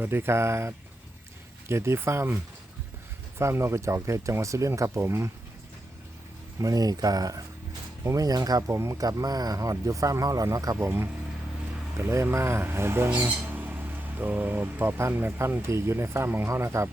วัสดีครับเกียรติฟาร์มฟาร์มนกกระจอกเทศจังหวัดสุรินทร์ครับผมมื่อนี้กะผมไม่ยังครับผมกลับมาหอดอยู่ฟาร์มเฮาแล้วเนาะครับผมก็เลยมาให้เบิ่งตัวพอพันธุ์แม่พันธุ์ที่อยู่ในฟาร์มของเฮานะครับ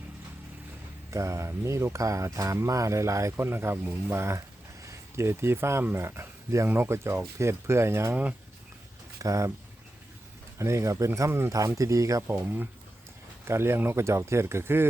ก็มีลูกค้าถามมาหลายๆคนนะครับผมว่าเกียรติฟาร์มน่ะเลี้ยงนกกระจอกเทศเพื่อยังครับ อันนี้ก็เป็นคำถามที่ดีครับผม การเลี้ยงนกกระจอกเทศก็คือ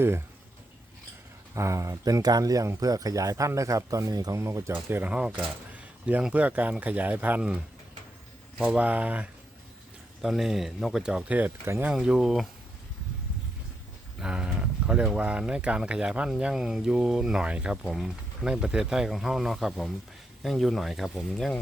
อ่าเป็นการเลี้ยงเพื่อขยายพันธุ์นะครับ ตอนนี้ของนกกระจอกเทศของก็เลี้ยงเพื่อการขยายพันธุ์ เพราะว่าตอนนี้นกกระจอกเทศก็ยังอยู่เขาเรียกว่าในการขยายพันธุ์ยังอยู่หน่อยครับผมในประเทศไทยของเราเนาะครับผมยังอยู่หน่อยครับผมยัง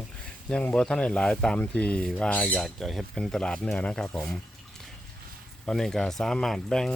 ยังบ่ท่านหลายตามที่ว่าอยากจะเฮ็ดเป็นตลาดเนื้อนะครับผม อนนี้ก็สามารถแบ่ง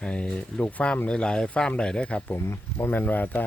ให้ลูกฟาร์มหลายๆฟาร์มได้ด้อครับ ผมโมแมนว่าถ้า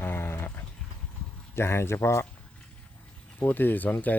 อ่าจะให้เฉพาะผู้ที่สนใจ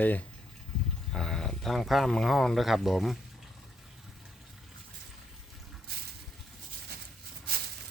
าทางฟาร์มของห้องนะครับ ผม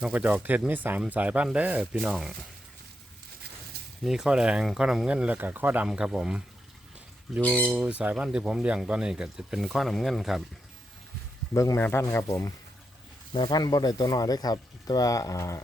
นกกระจอกเทศมีสามสายพันธุ์เด้อพี่น้อง มีข้อแดงข้อน้ำเงินแล้วก็ข้อดำครับผม อยู่สายพันธุ์ที่ผมเลี้ยงตอนนี้ก็จะเป็นข้อน้ำเงินครับ เบิ้งแม่พันธุ์ครับผม แม่พันธุ์บ่ได้ตัวน้อยได้ครับ แต่ว่าอ่า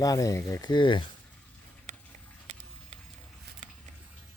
ล่านี่ก็คือ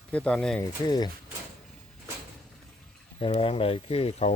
คือตอนนี้ก็คือเป็นแรงใดคือเขา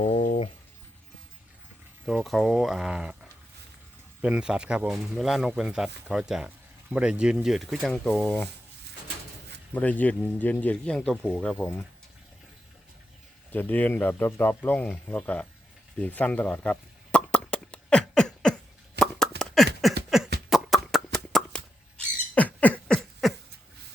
ตัวเขาอ่า เป็นสัตว์ครับผม เวลานกเป็นสัตว์เขาจะไม่ได้ยืนยืดคือจังโตวไม่ได้ยืนยืนยืดคือจังตัวผูครับผม จะยืนแบบดรอปๆลงแล้วก็ ปีกสั้นตลอดครับ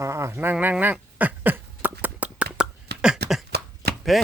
อ่านั่งนั่งนั่งเพลง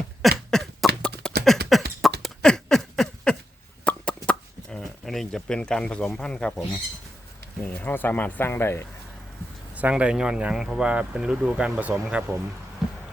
อ่ออันนี้จะเป็นการผสมพันธุ์ครับผม นี่เขาสามารถสร้างได้ สร้างได้ย้อนหยัง เพราะว่าเป็นฤดูการผสมครับผม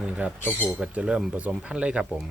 นี่ครับตัวผู้ก็จะเริ่มผสมพันธุ์เลยครับผม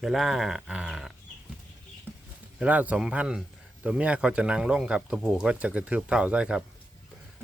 เวลาอ่า เวลาผสมพันธุ์ตัวเมียเขาจะนั่งลงครับ ตัวผู้ก็จะกระทืบเท้าใส่ครับ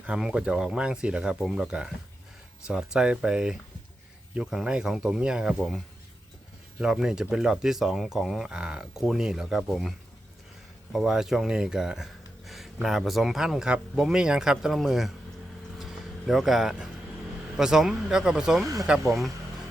หำก็จะออกมากสิแหละครับ ผมแล้วก็สอดใส่ไปอยู่ข้างในของตัวเมียครับผม รอบนี้จะเป็นรอบที่สองของอ่าคู่นี้แล้วครับผม เพราะว่าช่วงนี้ก็นาผสมพันธุ์ครับบ่มีหยังครับตั้งมือเดี๋ยวก็ผสมเดี๋ยวก็ผสมนะครับผม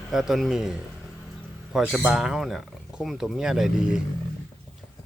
แล้วต้นมี พอชบาเฮาเนี่ยคุ้มตัวเมียได้ดี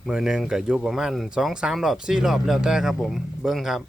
มือหนึ่งก็อยู่ประมาณสองสามรอบสี่รอบแล้วแต่ครับผม เบิ้งครับ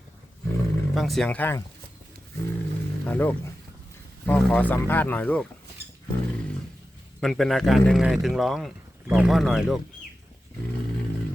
ฟังเสียงข้างอ่าลูกพ่อขอสัมภาษณ์หน่อยลูก มันเป็นอาการยังไงถึงร้อง บอกพ่อหน่อยลูก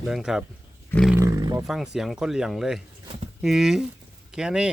เบิ้งครับพอฟังเสียงคนเลี้ยงเลยหือแค่นี้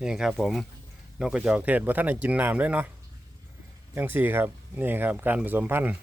นี่ครับผมนกกระจอกเทศบ่ท่านได้กินน้ำเลยเนาะ ยังสี่ครับนี่ครับการผสมพันธุ์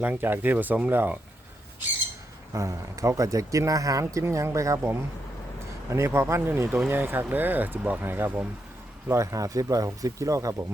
หลังจากที่ผสมแล้วเขาก็จะกินอาหารกินยังไปครับผม อันนี้พอพันธุ์อยู่นี่ตัวใหญ่ครับเด้อจะบอกให้ครับผมร้อยห้าสิบร้อยหกสิบกิโลครับผม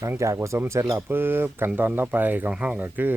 หลังจากผสมเสร็จแล้วปุ๊บขั้นตอนต่อไปของห้องก็คือ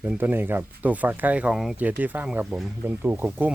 เป็นตัวนี้ครับตู้ฟักไข่ของเจที่ฟาร์มครับผมเป็นตู้ควบคุม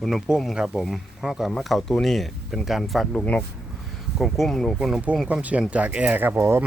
อุณหภูมิครับผมห้องก็มาเข่าตู้นี่เป็นการฟักลูกนก ควบคุมลูกอุณหภูมิความเชื่อนจากแอร์ครับผม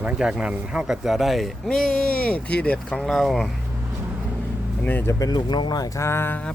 หลังจากนั้นห้องก็จะได้ นี่ที่เด็ดของเรา อันนี้จะเป็นลูกนกน้อยครับ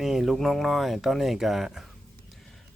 นี่ลูกนกน้อย ตอนนี้ก็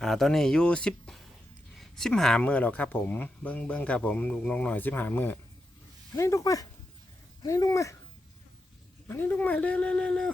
อ่าตอนนี้อยู่สิบสิบหามือแล้วครับผม เบิ้งเบิ้งครับผมลูกนกน้อยสิบหามืออันนี้ลูกมาอันนี้ลูกมาอันนี้ลูกมาเร็วเร็วเร็วเร็ว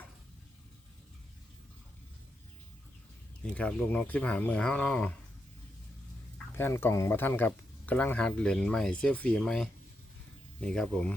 นี่ครับลูกนกสิบหาเมือเฮาเนาะแผ่นกล่องมาท่านครับกำลังหัดเหรียญใหม่เสียฟรีไหม่นี่ครับผม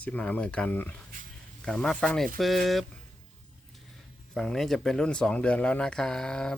สิมาเมือกันกลับมาฟังนี่ปุ๊บฝั่งนี้จะเป็นรุ่นสองเดือนแล้วนะครับ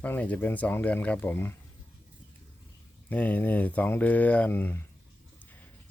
ฝั่งนี้จะเป็นสองเดือนครับผม นี่นี่สองเดือน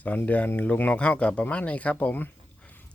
สองเดือนลุงนกเข้ากับประมาณนี้ครับผม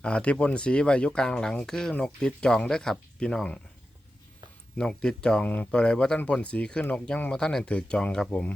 อ่าที่พ่นสีไว้อยุกลางหลังคือนกติดจองเด้อครับ พี่น้อง นกติดจองตัวใดว่าท่านพ่นสีคือนกยังมาท่านได้ถือจองครับผม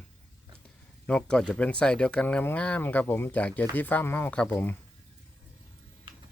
นกก็จะเป็นไส้เดียวกันงามๆครับผมจากเจที่ฟาร์มเฮาครับผม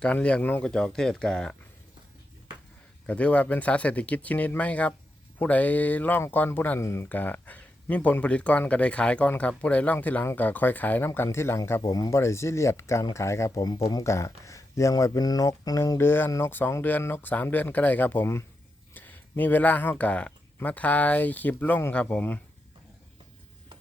การเลี้ยงนกกระจอกเทศกะก็ถือว่าเป็นสาเศรษฐกิจชนิดไหมครับ ผู้ใดล่องก่อนผู้นั้นก็มีผลผลิตก่อนก็ได้ขายก่อนครับ ผู้ใดล่องที่หลังก็คอยขายน้กันที่หลังครับผมบ่ได้ซีเรียสการขายครับผมผมก็ เลี้ยงไว้เป็นนกหนึ่งเดือนนกสองเดือนนกสามเดือนก็ได้ครับผม มีเวลาเฮาก็มาถ่ายคลิปลงครับผม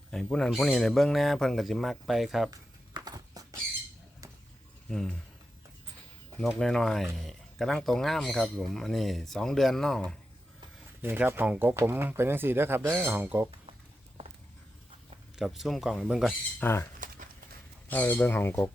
ไอ้ผู้นั้นผู้นี้ในเบื้องหน้าเพิ่นก็สิมักไปครับ อืมนกน้อยๆกำลังโตงามครับผม อันนี้สองเดือนเนาะนี่ครับของกกผมเป็นยังสี่เด้อครับเด้อของกกกับซุ่มกล่องเบิ่งก่อนอ่าเอาไปเบิ่งของกก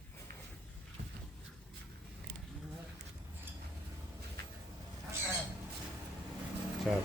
ครับ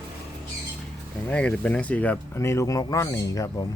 ข้างในก็จะเป็นทั้งสี่ครับ อันนี้ลูกนกนอนนี่ครับ ผม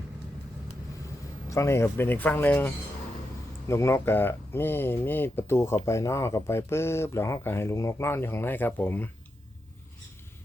ฝั่งนี้ก็เป็นอีกฝั่งหนึ่งลูกนกก็มีมีประตูเข้าไปนอกเข้าไปปุ๊บแล้วเขาก็ให้ลูกนกนอนอยู่ข้างในครับ ผม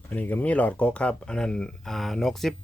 อันนี้ก็มีหลอดกกครับ อันนั้นอ่านกสิบ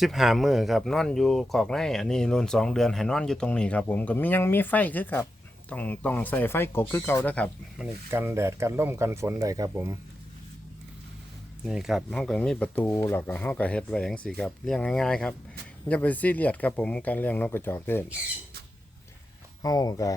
สิบหามือครับนอนอยู่ขอกในอันนี้นนสองเดือนให้นอนอยู่ตรงนี้ครับ ผมก็มียังมีไฟคือครับ ต้องต้องใส่ไฟกกคือเก่านะครับ มันกันแดดกันลมกันฝนได้ครับผม นี่ครับห้องก็มีประตูแล้วก็ห้องก็เฮ็ดไว้อย่างสิครับเลี้ยงง่ายๆครับอย่าไปซีเรียสครับผมการเลี้ยงนกกระจอกเทศห้องก็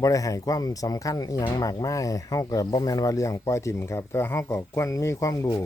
บ่ได้ให้ความสำคัญอีหยังมากมายห้องก็บ่แม่นว่าเลี้ยงปล่อยถิ่มครับ แต่ห้องก็ควรมีความรู้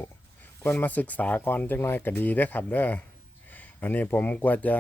ควรมาศึกษาก่อนจักหน่อยก็ดีเด้อครับเด้ออันนี้ผมกว่าจะ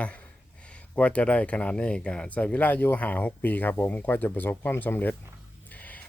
กว่าจะได้ขนาดนี้ก็ใช้เวลาอยู่หาหกปีครับผมกว่าจะประสบความสำเร็จ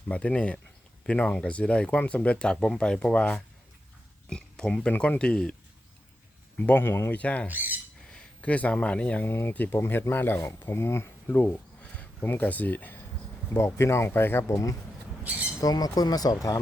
บัดที่นี้พี่น้องก็สิได้ความสำเร็จจากผมไปเพราะว่า ผมเป็นคนที่บ่หวงวิชา คือสามารถนี่อยังที่ผมเฮ็ดมาแล้ว ผมรู้ผมก็สิบอกพี่น้องไปครับ ผมโทรมาคุยมาสอบถาม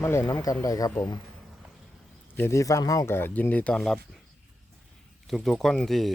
มาเล่นน้ำกันได้ครับ ผมเกียรติฟาร์มเฮ้าก็ยินดีต้อนรับ ทุกๆคนที่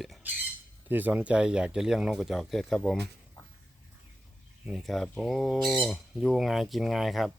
ที่สนใจอยากจะเลี้ยงนกกระจอกเทศครับผม นี่ครับ โอ้อยู่ง่ายกินง่ายครับ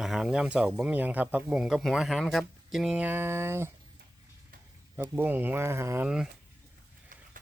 อาหารยามเสาร์บ่มียังครับผักบุ้งกับหัวอาหารครับ กินง่ายผักบุ้งหัวอาหาร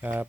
ครับ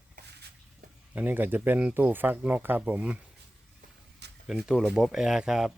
อันนี้ก็จะเป็นตู้ฟักนกครับผม เป็นตู้ระบบแอร์ครับ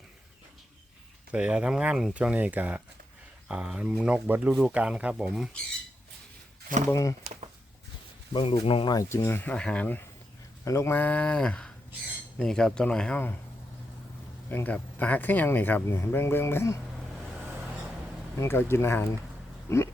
ใส่แอร์ทำงานช่วงนี้ก็อ่านกเบิดฤดูกาลครับผมมาเบิงเบิงลูกนกหน่อยกินอาหารลูกมา นี่ครับตัวหน่อยเฮ้า เบิ่งครับตาหักขึ้นยังนี่ครับนี่เบิ่งเบิ่งเบิ่งเบิ่งเขากินอาหารอื้อ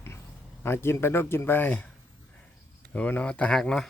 เอากินไปลูกกินไปโอ้เนาะตาหักเนาะ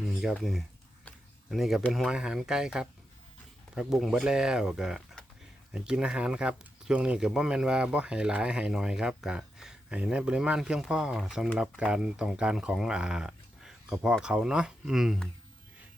นี่ครับนี่อันนี้ก็เป็นหัวอาหารไก่ครับผักบุ้งเบิดแล้วก็กินอาหารครับ ช่วงนี้ก็บ่แมนว่าบ่ให้หลายให้น้อยครับก็ให้ในปริมาณเพียงพอสำหรับการต้องการของอ่ากระเพาะเขาเนาะอืม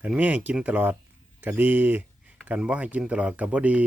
กันมีให้กินตลอดก็ดี กันบ่ให้กินตลอดกับบ่ดี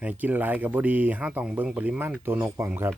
ให้กินหลายกับบ่ดีเฮาต้องเบิ่งปริมาณตัวนกความครับ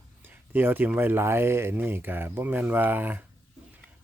ที่เอาทิมไว้หลายไอ้นี่ก็บ่แม่นว่า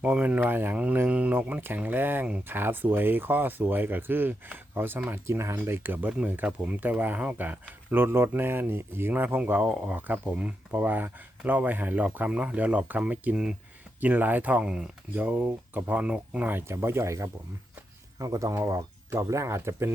บ่แม่นว่าหยังหนึ่งนกมันแข็งแรงขาสวยข้อสวยก็คือ เขาสามารถกินอาหารได้เกือบเบิดมือครับผมแต่ว่าเฮาก็ลดลดแน่นี่อีกหน้อยผมก็เอาออกครับผม เพราะว่าเราไว้หายรอบคำเนาะเดี๋ยวรอบคำไม่กินกินหลายท้องเดี๋ยวกระเพาะนกหน่อยจะบ่ย่อยครับผมเฮาก็ต้องเอาออกรอบแรกอาจจะเป็น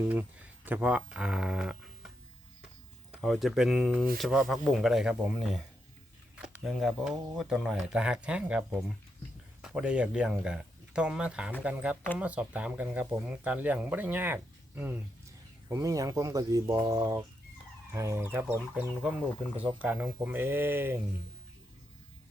เฉพาะอ่าเอาจะเป็นเฉพาะพักบุ้งก็ได้ครับ ผมนี่เรื่องครับโอ้ตัวหน่อยต่หักแห้งครับ ผมพอได้อยากเลี้ยงก็ต้องมาถามกันครับ ต้องมาสอบถามกันครับ ผมการเลี้ยงไม่ได้ยาก อืมผมมีอย่างผมก็จะบอกให้ครับ ผมเป็นความรู้เป็นประสบการณ์ของผมเอง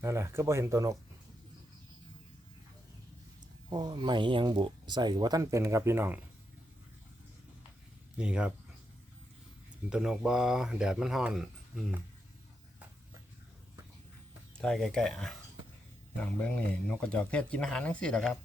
นั่นแหละคือพอเห็นตัวนกโอ้ไม่อิหยังบุใส่ว่าท่านเป็นครับพี่น้อง นี่ครับตัวนกบอแดดมันฮ้อน อืมใช่ใกล้ๆอะหนังเบื้องนี่นกกระจอกเทศกินอาหารทั้งสี่แหละครับ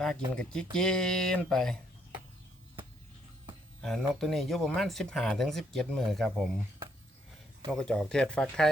ล่ากินกับจิ๊กินไป อ่านกตัวนี้อยู่ประมาณสิบห้าถึงสิบเจ็ดมือครับผม นกกระจอกเทศฟักไข่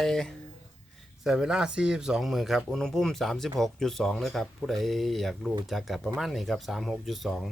ใส่เวลาสี่สองมือครับ อุณหภูมิสามสิบหกจุดสองเลยครับ ผู้ใดอยากรู้จักกับประมาณนี้ครับสามหกจุดสอง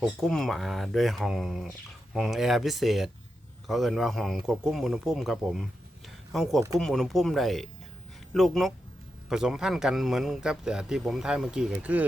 ควบคุมอ่าด้วยห้องห้องแอร์พิเศษ เขาเอ่นว่าห้องควบคุมอุณหภูมิครับผมห้องควบคุมอุณหภูมิได้ลูกนกผสมพันธุ์กันเหมือนกับแต่ที่ผมทายเมื่อกี้ก็คือ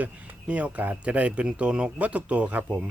มีโอกาสจะได้เป็นตัวนกเบิดทุกตัวครับผม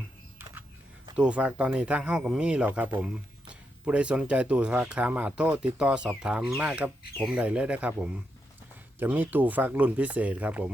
ตู้ฝากตอนนี้ทางเฮากับมีแล้วครับผม ผู้ใดสนใจตู้ฝากสามารถโทรติดต่อสอบถามมากครับผมได้เลยนะครับผม จะมีตู้ฝากรุ่นพิเศษครับผม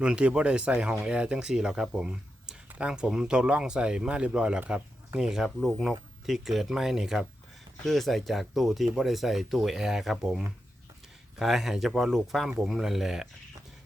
รุ่นที่บ่ได้ใส่ห้องแอร์จังสี่แล้วครับผม ทางผมทดลองใส่มาเรียบร้อยแล้วครับ นี่ครับลูกนกที่เกิดใหม่นี่ครับ คือใส่จากตู้ที่บ่ได้ใส่ตู้แอร์ครับผมขายให้เฉพาะลูกฟ้าร์มผมนั่นแหละ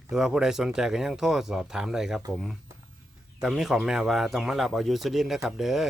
หรือว่าผู้ใดสนใจก็ยังโทรสอบถามได้ครับผมแต่มีของแม่ว่าต้องมารับเอายูซูลินนะครับ เด้อ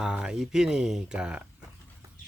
อ่าอีพี่นี่กะ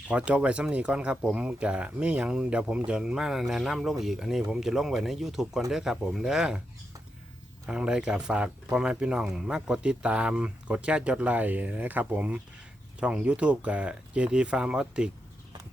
ขอจบไว้สำนีก่อนครับ ผมกะมีอย่างเดี๋ยวผมจะมาแนะนำลงอีก อันนี้ผมจะลงไว้ใน YouTube ก่อนเด้อครับผมเด้อ ทางใดก็ฝากพ่อแม่พี่น้องมากกดติดตาม กดแชร์จดไลค์นะครับผมช่อง YouTube กับ JT Farm o t i c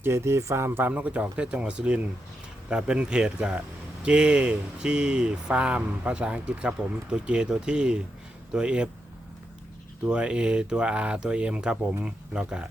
JT Farm ฟาร์มนกกระจอกที่จังหวัดสุรินทร์แต่เป็นเพจกับ J ที่ฟาร์มภาษาอังกฤษครับผมตัว J ตัวที่ตัว F ตัว A ตัว R ตัว M ครับผมแล้วก็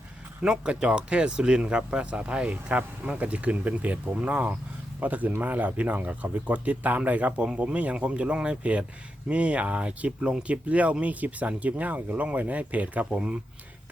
นกกระจอกเทศสุรินทร์ครับภาษาไทยครับมันก็จะขึ้นเป็นเพจผมนาะเพราะถ้าขึ้นมาแล้วพี่น้องก็ข้าไปกดติดตามได้ครับผมผมไม่อย่างผมจะลงในเพจ มีอ่าคลิปลงคลิปเลี้ยวมีคลิปสั้นคลิปยาก็ลงไว้ในเพจครับผม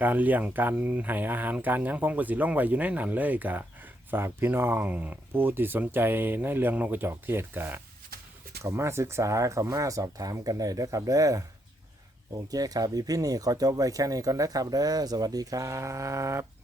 การเลี้ยงการให้อาหารการยังผมก็สิลงไว้อยู่ในนั้นเลยกะฝากพี่น้องผู้ที่สนใจในเรื่องนกกระจอกเทศกะเขามาศึกษาเขามาสอบถามกันได้เด้อครับเด้อโอเคครับอีพี่นี่ขอจบไว้แค่นี้ก่อนนะครับเด้อสวัสดีครับ